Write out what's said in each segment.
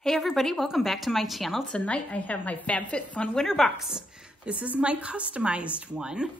Hey everybody, welcome back to my channel. Tonight I have my FabFitFun winter box. This is my customized one.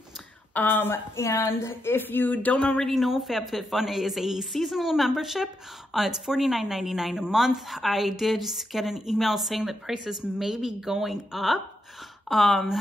Um, and if you don't already know, FabFitFun is a seasonal membership. Uh, it's $49.99 a month. I did get an email saying that prices may be going up. Um,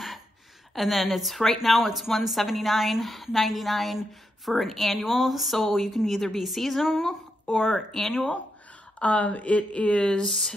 and then it's right now it's $179.99 for an annual. So you can either be seasonal or annual. Um, it is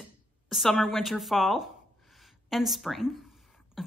summer, winter, fall, and spring.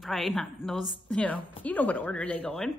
Probably not those, you know, you know what order they go in.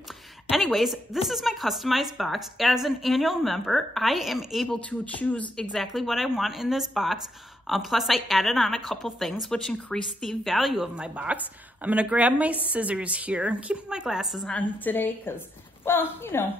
Anyways, this is my customized box. As an annual member, I am able to choose exactly what I want in this box. Uh, plus, I added on a couple things which increase the value of my box. I'm going to grab my scissors here. I'm keeping my glasses on today because, well, you know,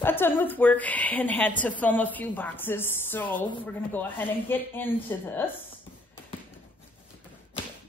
got done with work and had to film a few boxes. So we're going to go ahead and get into this.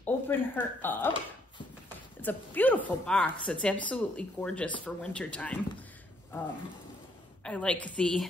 Open her up. It's a beautiful box. It's absolutely gorgeous for wintertime. Um, I like the,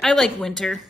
I like winter.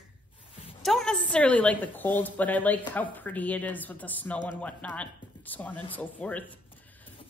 Don't necessarily like the cold, but I like how pretty it is with the snow and whatnot, so on and so forth.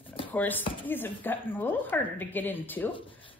And of course, these have gotten a little harder to get into.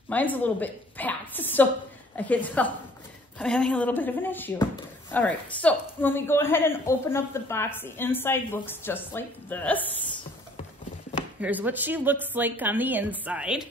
Mine's a little bit packed, so I can tell I'm having a little bit of an issue. All right, so when we go ahead and open up the box, the inside looks just like this. Here's what she looks like on the inside.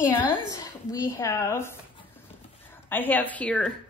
And we have, I have here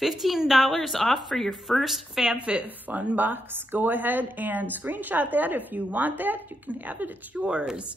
$15 off for your first FabFitFun box. Go ahead and screenshot that if you want that. You can have it, it's yours.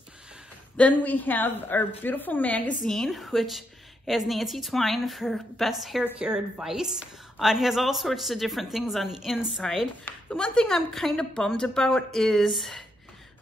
Then we have our beautiful magazine, which has Nancy Twine for best hair care advice. Uh, it has all sorts of different things on the inside. The one thing I'm kind of bummed about is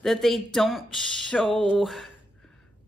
that they don't show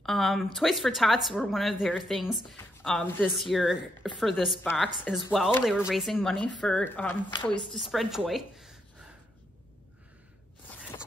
um, Toys for Tots were one of their things um, this year for this box as well. They were raising money for um, Toys to Spread Joy.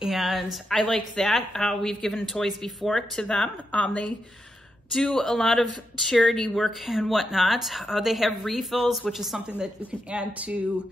And I like that. Uh, we've given toys before to them. Um, they do a lot of charity work and whatnot. Uh, they have refills, which is something that you can add to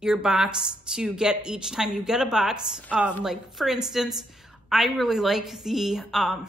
your box to get each time you get a box. Um, like for instance, I really like the um,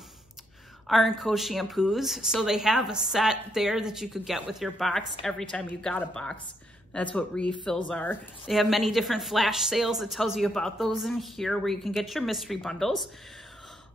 R & shampoos. So they have a set there that you could get with your box every time you got a box. That's what refills are. They have many different flash sales. It tells you about those in here where you can get your mystery bundles.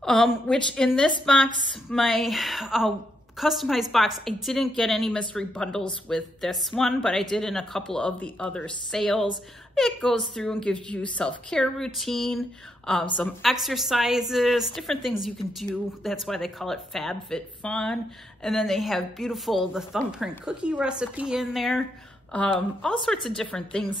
Um, which in this box, my uh, customized box, I didn't get any mystery bundles with this one, but I did in a couple of the other sales. It goes through and gives you self-care routine, um, some exercises, different things you can do. That's why they call it FabFitFun. And then they have beautiful, the thumbprint cookie recipe in there. Um, all sorts of different things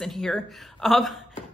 in here. Um,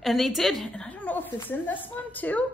and they did, and I don't know if it's in this one too,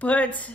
but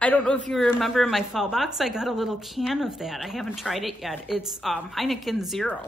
I don't know if you remember in my fall box, I got a little can of that. I haven't tried it yet. It's um, Heineken Zero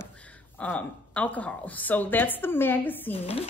um, alcohol. So that's the magazine.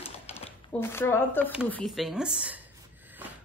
We'll throw out the floofy things.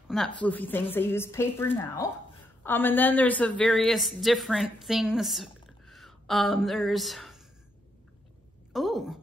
Well, not floofy things, they use paper now. Um, and then there's a various different things. Um, there's, oh,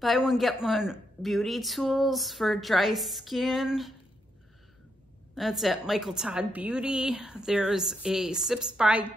buy one, get one beauty tools for dry skin. That's at Michael Todd Beauty. There's a Sips by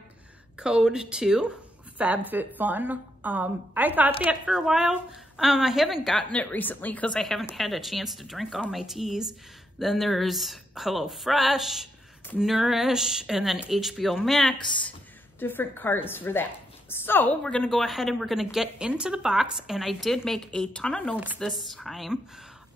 code too, FabFitFun. Um, I got that for a while. Um, I haven't gotten it recently because I haven't had a chance to drink all my teas. Then there's HelloFresh, Nourish, and then HBO Max, different cards for that. So we're gonna go ahead and we're gonna get into the box and I did make a ton of notes this time.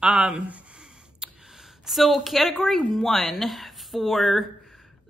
Um, so category one for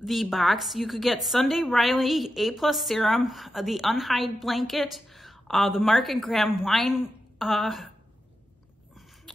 the box, you could get Sunday Riley A Plus Serum, uh, the Unhide Blanket, uh, the Mark and Graham Wine uh,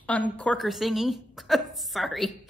Uncorker Thingy, sorry,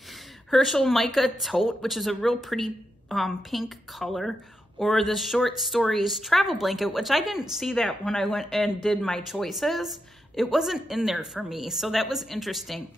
Herschel Mica Tote, which is a real pretty um, pink color, or the Short Stories Travel Blanket, which I didn't see that when I went and did my choices. It wasn't in there for me, so that was interesting.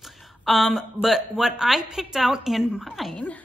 Um, but what I picked out in mine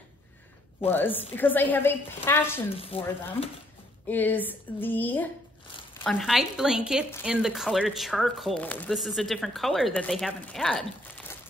was, because I have a passion for them, is the Unhide Blanket in the color Charcoal. This is a different color that they haven't had.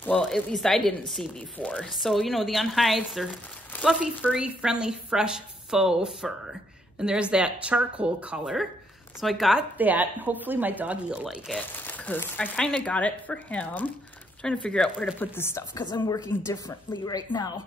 well, at least I didn't see before. So, you know, the unhides, they're fluffy, furry, friendly, fresh faux fur. And there's that charcoal color. So I got that. Hopefully my doggy will like it because I kind of got it for him. Trying to figure out where to put this stuff because I'm working differently right now.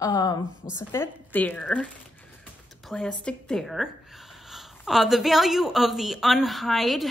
Um, we'll set that there, the plastic there. Uh, the value of the unhide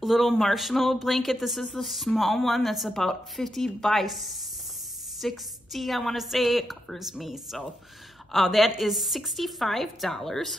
little marshmallow blanket, this is the small one that's about 50 by 60, I want to say. It covers me, so uh, that is $65.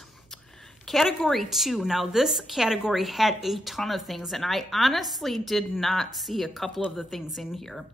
Category two, now this category had a ton of things and I honestly did not see a couple of the things in here.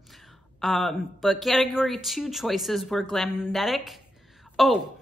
Um, but category two choices were Glamnetic. Oh,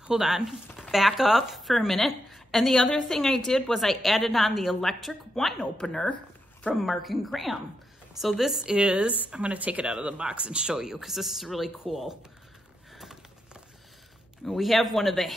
hold on, back up for a minute. And the other thing I did was I added on the electric wine opener from Mark and Graham. So this is, I'm gonna take it out of the box and show you because this is really cool. We have one of the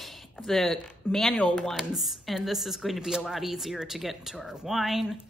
the manual ones, and this is going to be a lot easier to get into our wine.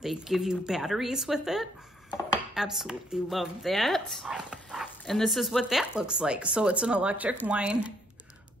They give you batteries with it. Absolutely love that. And this is what that looks like. So it's an electric wine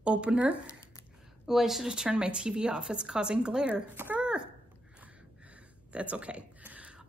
opener. Oh, I should have turned my TV off. It's causing glare. Arr. That's okay.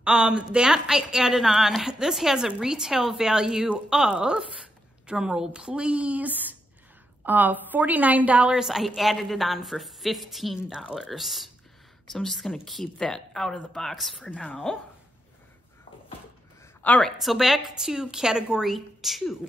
Um, that I added on. This has a retail value of, drumroll please, uh, $49, I added it on for $15. So I'm just gonna keep that out of the box for now. All right, so back to category two.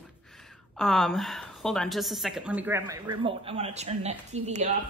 Um, hold on just a second. Let me grab my remote. I wanna turn that TV off.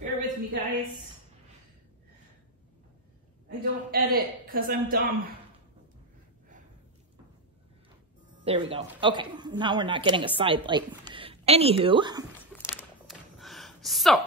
Bear with me, guys. I don't edit because I'm dumb. There we go. Okay, now we're not getting a side light. Anywho, so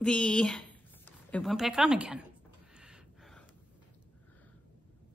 the, it went back on again.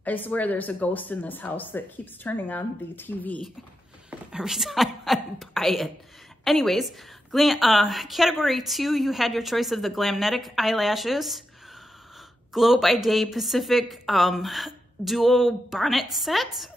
I swear there's a ghost in this house that keeps turning on the TV every time I buy it. Anyways, uh, category two, you had your choice of the Glamnetic eyelashes, Glow by Daye Pacific um, Bonnet Set.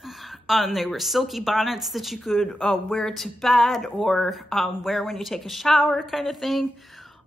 Um, they were silky bonnets that you could uh, wear to bed or um, wear when you take a shower kind of thing.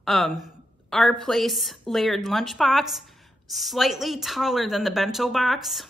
Um, our place layered lunchbox, slightly taller than the bento box.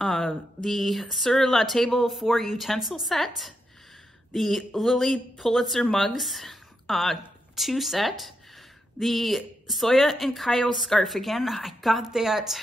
Uh, the Sur La Table 4 utensil set. The Lilly Pulitzer mugs, uh, two set. The Soya and Kyle scarf again. I got that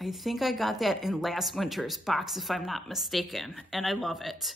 I think I got that in last winter's box, if I'm not mistaken, and I love it.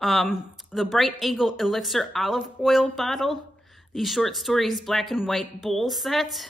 Um, the Brightland Elixir Olive Oil Bottle, the Short Stories Black and White Bowl Set,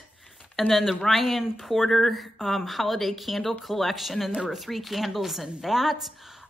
and then the Ryan Porter um, Holiday Candle Collection, and there were three candles in that.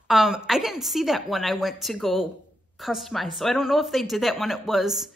Um, I didn't see that when I went to go customize, so I don't know if they did that when it was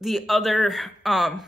the other um,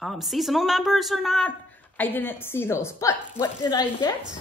um, seasonal members or not. I didn't see those. But what did I get?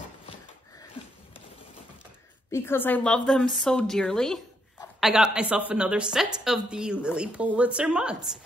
Because I love them so dearly, I got myself another set of the Lilly Pulitzer mugs.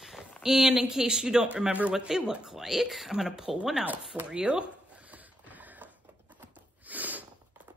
And in case you don't remember what they look like, I'm to pull one out for you.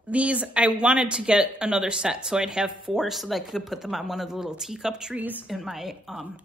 These, I wanted to get another set, so I'd have four so that I could put them on one of the little teacup trees in my um,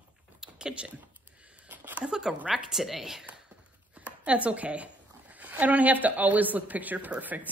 kitchen. I look a wreck today. That's okay. I don't have to always look picture perfect.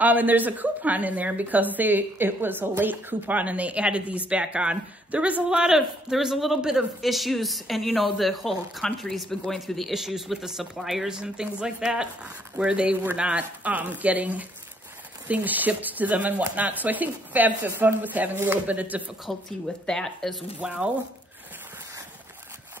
Um, and there's a coupon in there because they it was a late coupon and they added these back on. There was a lot of, there was a little bit of issues and you know, the whole country's been going through the issues with the suppliers and things like that, where they were not um, getting things shipped to them and whatnot. So I think FabFitFun was having a little bit of difficulty with that as well.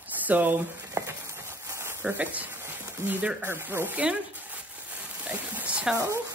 So, perfect. Neither are broken, I can tell.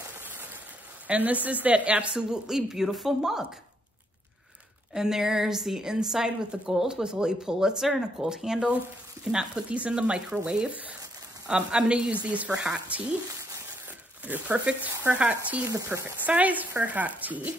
And this is that absolutely beautiful mug. And there's the inside with the gold with Lilly Pulitzer and a gold handle. You cannot put these in the microwave. Um, I'm gonna use these for hot tea. They're perfect for hot tea, the perfect size for hot tea.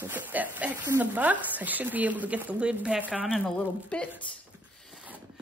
We'll get that back in the box. I should be able to get the lid back on in a little bit.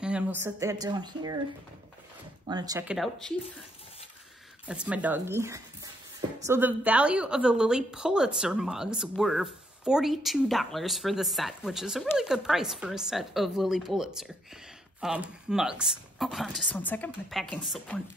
And we'll set that down here. Want to check it out, Chief? That's my doggy. So the value of the Lilly Pulitzer mugs were $42 for the set, which is a really good price for a set of Lilly Pulitzer um, mugs. Hold on just one second. My packing slip went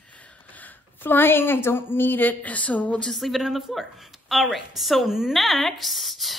flying. I don't need it, so we'll just leave it on the floor. All right, so next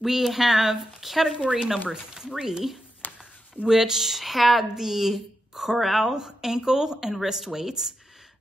we have category number three, which had the Corelle ankle and wrist weights,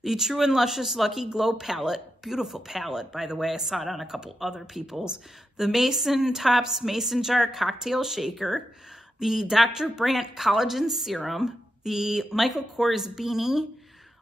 the True and Luscious Lucky Glow palette, beautiful palette, by the way. I saw it on a couple other people's. The Mason Tops Mason Jar Cocktail Shaker, the Dr. Brandt Collagen Serum, the Michael Kors Beanie,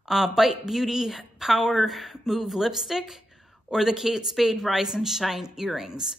uh, Bite Beauty Power Move Lipstick, or the Kate Spade Rise and Shine Earrings.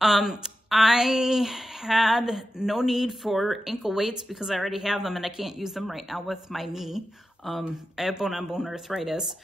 Um, I had no need for ankle weights because I already have them and I can't use them right now with my knee. Um, I have bone-on-bone -bone arthritis.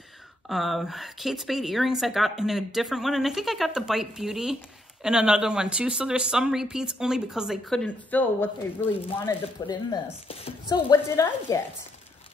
Uh, Kate Spade earrings I got in a different one. And I think I got the Bite Beauty in another one too. So there's some repeats only because they couldn't fill what they really wanted to put in this. So what did I get?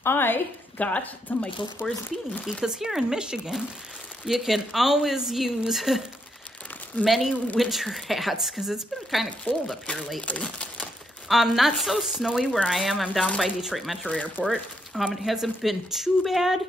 I got the Michael Kors beanie because here in Michigan, you can always use many winter hats because it's been kind of cold up here lately. Um, not so snowy where I am. I'm down by Detroit Metro Airport. Um, it hasn't been too bad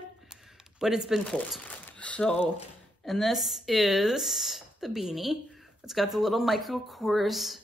but it's been cold. So, and this is the beanie. It's got the little Michael Kors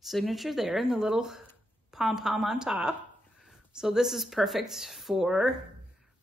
signature there and the little pom-pom on top. So this is perfect for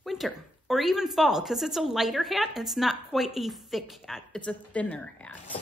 winter or even fall because it's a lighter hat. It's not quite a thick hat. It's a thinner hat.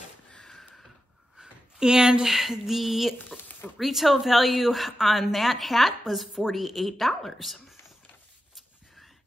And the retail value on that hat was $48.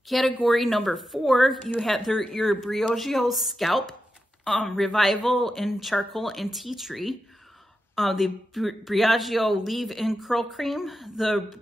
Category number four, you had their, your Briogeo Scalp um, Revival in Charcoal and Tea Tree. Uh, the Briogeo Leave-In Curl Cream, the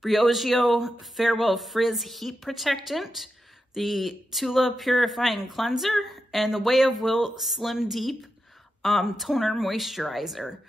Briogeo Farewell Frizz Heat Protectant, the Tula Purifying Cleanser, and the Way of Will Slim Deep um, Toner Moisturizer.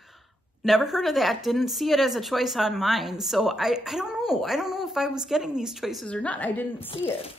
Never heard of that. Didn't see it as a choice on mine. So I, I don't know. I don't know if I was getting these choices or not. I didn't see it.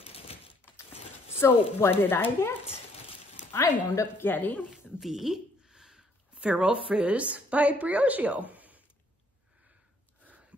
So what did I get? I wound up getting the Farewell Frizz by Briogeo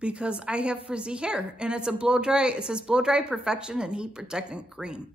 because I have frizzy hair and it's a blow dry. It says blow dry perfection and heat protectant cream.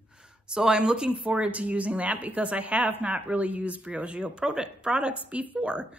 So I'm looking forward to using that because I have not really used Briogeo product, products before.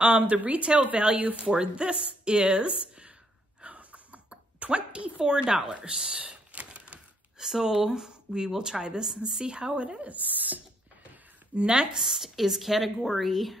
Um, the retail value for this is $24. So we will try this and see how it is. Next is category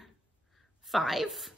five.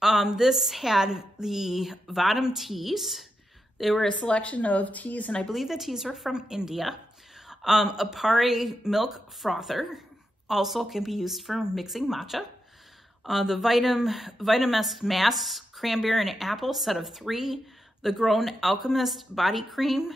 Um, this had the Vahdam teas. They were a selection of teas, and I believe the teas are from India. Um, Apari milk frother also can be used for mixing matcha. Uh, the Vitam, Vitamest Mask Cranberry and Apple set of three. The Grown Alchemist Body Cream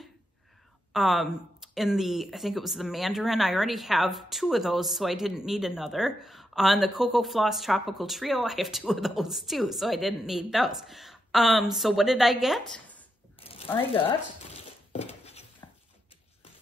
um, in the, I think it was the Mandarin. I already have two of those, so I didn't need another. On the Cocofloss Tropical Trio, I have two of those too, so I didn't need those. Um, so what did I get? I got,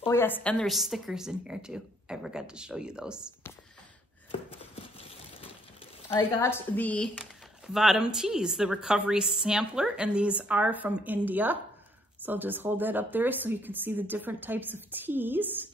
oh yes, and there's stickers in here too. I forgot to show you those. I got the Vahdam Teas, the recovery sampler, and these are from India. So I'll just hold that up there so you can see the different types of teas.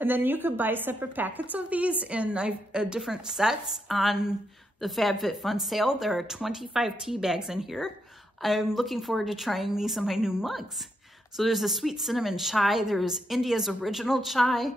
And then you could buy separate packets of these in uh, different sets on the FabFitFun sale. There are 25 tea bags in here. I'm looking forward to trying these in my new mugs. So there's a sweet cinnamon chai. There's India's original chai.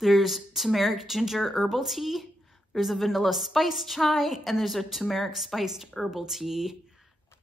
There's turmeric ginger herbal tea. There's a vanilla spice chai and there's a turmeric spiced herbal tea.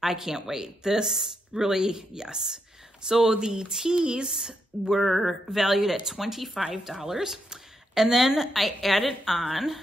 I can't wait. This really, yes. So the teas were valued at $25. And then I added on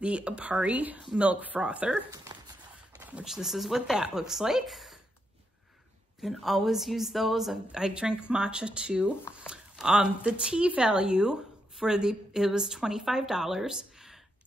the Apari milk frother, which this is what that looks like. You can always use those. I, I drink matcha too. Um, the tea value for the, it was $25.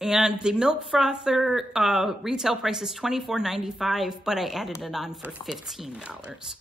And the milk frother uh, retail price is $24.95, but I added it on for $15.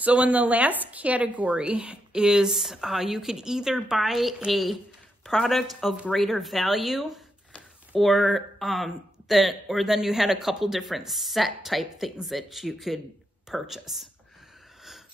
So in the last category is uh, you could either buy a product of greater value or um, that, or then you had a couple different set type things that you could purchase.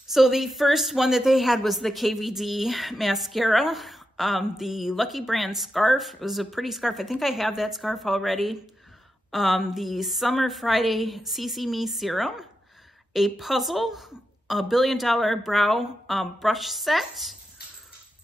So the first one that they had was the KVD mascara. Um, the Lucky Brand scarf. It was a pretty scarf. I think I have that scarf already. Um, the Summer Friday CC Me Serum. A puzzle. A Billion Dollar Brow um, Brush Set.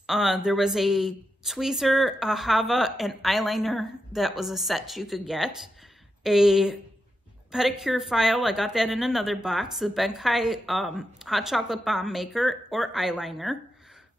Uh, there was a tweezer, a Hava, and eyeliner that was a set you could get. A pedicure file. I got that in another box. The Benkai um, Hot Chocolate Bomb Maker or Eyeliner.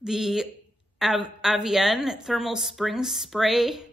The Av Thermal Spring Spray.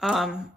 Um,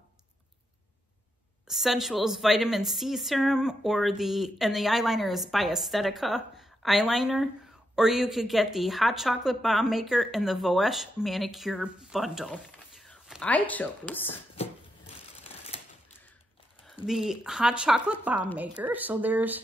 Sensuals Vitamin C Serum or the, and the eyeliner is by Estetica eyeliner. Or you could get the Hot Chocolate Bomb Maker and the Voesh Manicure Bundle. I chose the hot chocolate bomb maker. So there's,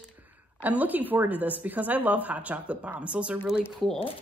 I'm looking forward to this because I love hot chocolate bombs. Those are really cool.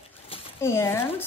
And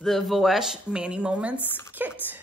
the Voesh Mani Moments kit.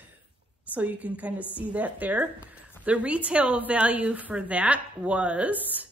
So you can kind of see that there. The retail value for that was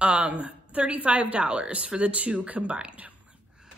um, $35 for the two combined.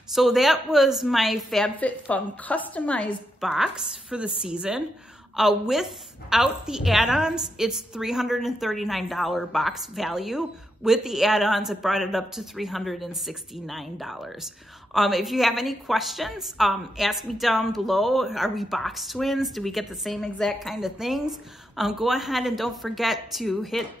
So that was my FabFitFun customized box for the season. Uh, without the add-ons, it's $339 box value. With the add-ons, it brought it up to $369. Um, if you have any questions, um, ask me down below. Are we box twins? Do we get the same exact kind of things? Um, go ahead and don't forget to hit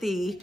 the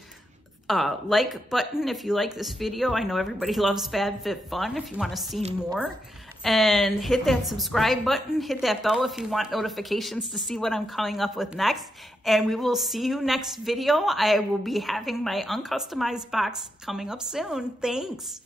uh, like button if you like this video. I know everybody loves FabFitFun if you want to see more and hit that subscribe button, hit that bell if you want notifications to see what I'm coming up with next. And we will see you next video. I will be having my uncustomized box coming up soon. Thanks.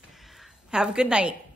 Have a good night.